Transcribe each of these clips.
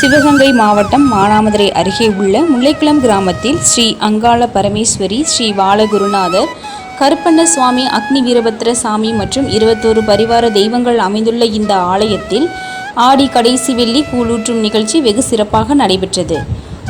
சிவகங்கை மாவட்டம் மானாமதுரை அருகே உள்ள முல்லைக்குளம் கிராமத்தில் ஸ்ரீ அங்காள பரமேஸ்வரி ஸ்ரீ பாலகுருநாதர் கருப்பண்ண சுவாமி அக்னி வீரபத்திர சாமி மற்றும் இருபத்தோரு பரிவார தெய்வங்கள் அமைந்துள்ள இந்த ஆலயத்தில் ஆடி கடைசி வெள்ளி கூழூற்றும் நிகழ்ச்சி வெகு சிறப்பாக நடைபெற்றது.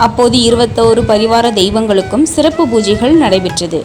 அப்போது இருபத்தோரு பரிவார தெய்வங்களுக்கும் சிறப்பு பூஜைகள் நடைபெற்றது.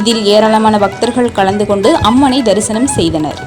இதில் ஏராளமான பக்தர்கள் கலந்து கொண்டு அம்மனை தரிசனம் செய்தனர்.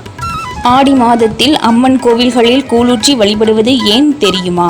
ஆடி மாதத்தில் அம்மன் கோவில்களில் கூழூற்றி வழிபடுவது ஏன் தெரியுமா?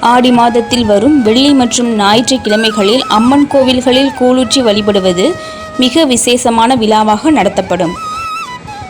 ஆடி மாதத்தில் வரும் வெள்ளி மற்றும் ஞாயிற்றுக்கிழமைகளில் அம்மன் கோவில்களில் கூழூற்றி வழிபடுவது மிக விசேஷமான விழாவாக நடத்தப்படும்.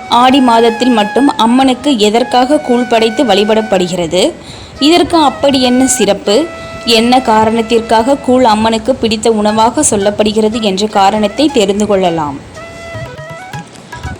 ஆடி மாதத்தில் மட்டும் அம்மனுக்கு எதற்காக கூழ் படைத்து வழிபடப்படுகிறது? இதற்கு அப்படி என்ன சிறப்பு? என்ன காரணத்திற்காக கூழ் அம்மனுக்கு பிடித்த உணவாக சொல்லப்படுகிறது என்ற காரணத்தை தெரிந்து கொள்ளலாம்.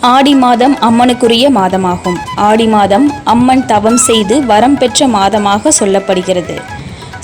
ஆடி மாதம் அம்மனுக்குரிய மாதமாகும். ஆடி மாதம் அம்மன் தவம் செய்து வரம் பெற்ற மாதமாக சொல்லப்படுகிறது.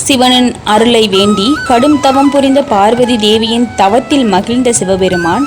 சிவனின் அருளை வேண்டி கடும் தவம் புரிந்த பார்வதி தேவியின் தவத்தில் மகிழ்ந்த சிவபெருமான்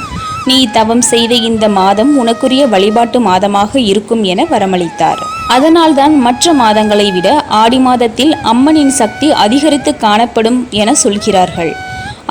நீ தவம் செய்த இந்த மாதம் உனக்குரிய வழிபாட்டு மாதமாக இருக்கும் என வரமளித்தார். அதனால்தான் மற்ற மாதங்களை விட ஆடி மாதத்தில் அம்மனின் சக்தி அதிகரித்து காணப்படும் என சொல்கிறார்கள்.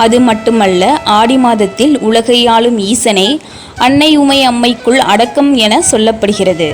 அது மட்டுமல்ல ஆடி மாதத்தில் உலகையாளும் ஈசனை அன்னை உமை அம்மைக்குள் அடக்கம் என சொல்லப்படுகிறது.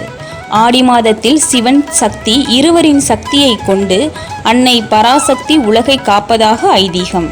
ஆடி மாதத்தில் சிவன் சக்தி இருவரின் சக்தியை கொண்டு அன்னை பராசக்தி உலகை காப்பதாக ஐதீகம்.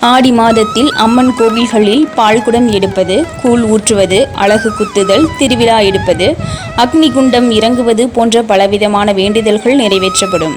ஆடி மாதத்தில் அம்மன் கோவில்களில் பால்குடம் எடுப்பது கூழ் ஊற்றுவது அழகு குத்துதல் திருவிழா எடுப்பது அக்னி குண்டம் இறங்குவது போன்ற பலவிதமான வேண்டுதல்கள் நிறைவேற்றப்படும்.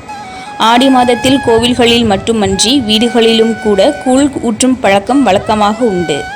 ஆடி மாதத்தில் கோவில்களில் மட்டுமன்றி வீடுகளிலும் கூட கூழ் ஊற்றும் பழக்கம் வழக்கமாக உண்டு.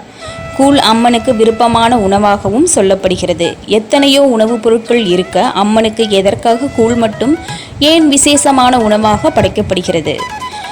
கூழ் அம்மனுக்கு விருப்பமான உணவாகவும் சொல்லப்படுகிறது. எத்தனையோ உணவுப் பொருட்கள் இருக்க அம்மனுக்கு எதற்காக கூழ் மட்டும் ஏன் விசேஷமான உணவாக படைக்கப்படுகிறது?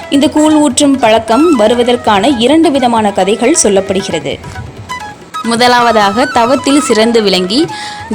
இந்த கூழ் ஊற்றும் பழக்கம் வருவதற்கான இரண்டு விதமான கதைகள் சொல்லப்படுகிறது. முதலாவதாக தவத்தில் சிறந்து விளங்கி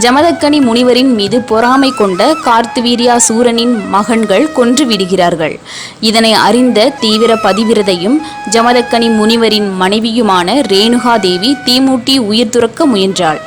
ஜமதக்கனி முனிவரின் மீது பொறாமை கொண்ட கார்த்துவீரியா சூரனின் மகன்கள் கொன்று விடுகிறார்கள். இதனை அறிந்த தீவிர பதிவிரதையும் ஜமதக்கனி முனிவரின் மனைவியுமான ரேணுகா தேவி தீமூட்டி உயிர் துறக்க முயன்றாள்.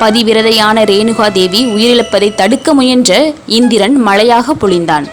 பதிவிரதையான ரேணுகா தேவி உயிரிழப்பதை தடுக்க முயன்ற இந்திரன் மழையாக பொழிந்தான்.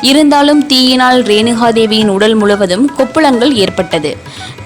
இருந்தாலும் தீயினால் ரேணுகாதேவியின் உடல் முழுவதும் கொப்புளங்கள் ஏற்பட்டது.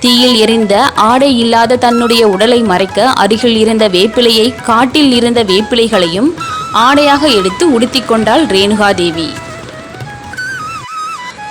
தீயில் எரிந்த ஆடை இல்லாத தன்னுடைய உடலை மறைக்க அருகில் இருந்த வேப்பிலையை காட்டில் இருந்த வேப்பிலைகளையும் ஆடையாக எடுத்து உடுத்திக்கொண்டாள் ரேணுகாதேவி.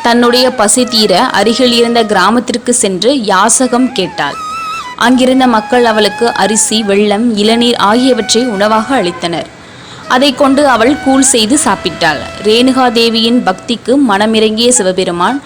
தன்னுடைய பசி தீர அருகில் இருந்த கிராமத்திற்கு சென்று யாசகம் கேட்டாள். அங்கிருந்த மக்கள் அவளுக்கு அரிசி வெள்ளம் இளநீர் ஆகியவற்றை உணவாக அளித்தனர். அதை கொண்டு அவள் கூழ் செய்து சாப்பிட்டாள். ரேணுகா தேவியின் பக்திக்கு மனமிறங்கிய சிவபெருமான்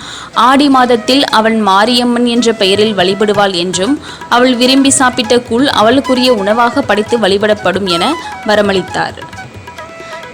ஆடி மாதத்தில் அவள் மாரியம்மன் என்ற பெயரில் வழிபடுவாள் என்றும் அவள் விரும்பி சாப்பிட்ட கூழ் அவளுக்குரிய உணவாக படைத்து வழிபடப்படும் என வரமளித்தார்.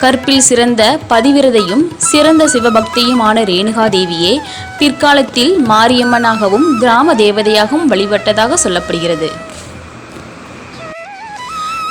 கற்பில் சிறந்த பதிவிரதையும் சிறந்த சிவபக்தியுமான ரேணுகா தேவியே பிற்காலத்தில் மாரியம்மனாகவும் கிராம தேவதையாகவும் வழிபட்டதாக சொல்லப்படுகிறது.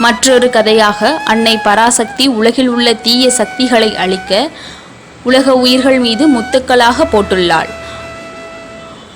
மற்றொரு கதையாக அன்னை பராசக்தி உலகில் உள்ள தீய சக்திகளை அழிக்க உலக உயிர்கள் மீது முத்துக்களாக போட்டுள்ளாள்.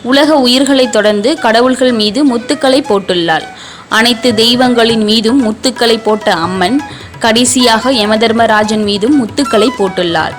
உலக உயிர்களை தொடர்ந்து கடவுள்கள் மீது முத்துக்களை போட்டுள்ளாள். அனைத்து தெய்வங்களின் மீதும் முத்துக்களை போட்ட அம்மன் கடைசியாக யமதர்மராஜன் மீதும் முத்துக்களை போட்டுள்ளாள்.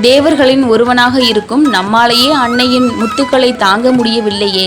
தேவர்களின் ஒருவனாக இருக்கும் நம்மாலேயே அன்னையின் முத்துக்களை தாங்க முடியவில்லையே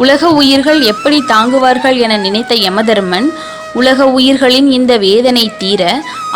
உலக உயிர்கள் எப்படி தாங்குவார்கள் என நினைத்த யமதர்மன் உலக உயிர்களின் இந்த வேதனை தீர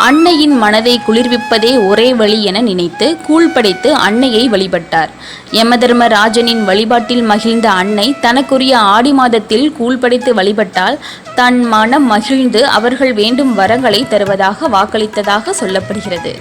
அன்னையின் மனதை குளிர்விப்பதே ஒரே வழி என நினைத்து கூழ் படைத்து அன்னையை வழிபட்டார். யமதர்ம ராஜனின் வழிபாட்டில் மகிழ்ந்த அன்னை தனக்குரிய ஆடி மாதத்தில் கூழ் படைத்து வழிபட்டால் தன் மனம் மகிழ்ந்து அவர்கள் வேண்டும் வரங்களை தருவதாக வாக்களித்ததாக சொல்லப்படுகிறது.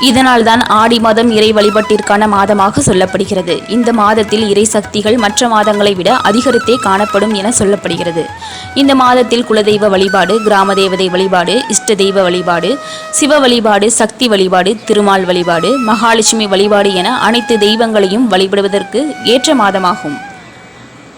இதனால்தான் ஆடி மாதம் இறை வழிபாட்டிற்கான மாதமாக சொல்லப்படுகிறது. இந்த மாதத்தில் இறை சக்திகள் மற்ற மாதங்களை விட அதிகரித்தே காணப்படும் என சொல்லப்படுகிறது. இந்த மாதத்தில் குலதெய்வ வழிபாடு கிராம தேவதை வழிபாடு இஷ்ட தெய்வ வழிபாடு சிவ வழிபாடு சக்தி வழிபாடு திருமால் வழிபாடு மகாலட்சுமி வழிபாடு என அனைத்து தெய்வங்களையும் வழிபடுவதற்கு ஏற்ற மாதமாகும்.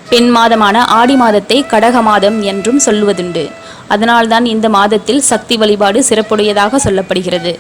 பெண் மாதமான ஆடி மாதத்தை கடக மாதம் என்றும் சொல்லுவதுண்டு. அதனால்தான் இந்த மாதத்தில் சக்தி வழிபாடு சிறப்புடையதாக சொல்லப்படுகிறது.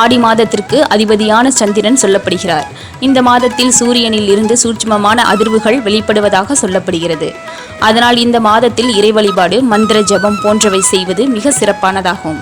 ஆடி மாதத்திற்கு அதிபதியான சந்திரன் சொல்லப்படுகிறார். இந்த மாதத்தில் சூரியனில் இருந்து சூட்சுமமான அதிர்வுகள் வெளிப்படுவதாக சொல்லப்படுகிறது. அதனால் இந்த மாதத்தில் இறை வழிபாடு மந்திர ஜபம் போன்றவை செய்வது மிக சிறப்பானதாகும்.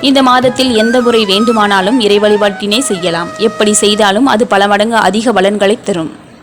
இந்த மாதத்தில் எந்த முறை வேண்டுமானாலும் இறை வழிபாட்டினை செய்யலாம். எப்படி செய்தாலும் அது பல மடங்கு அதிக பலன்களை தரும்.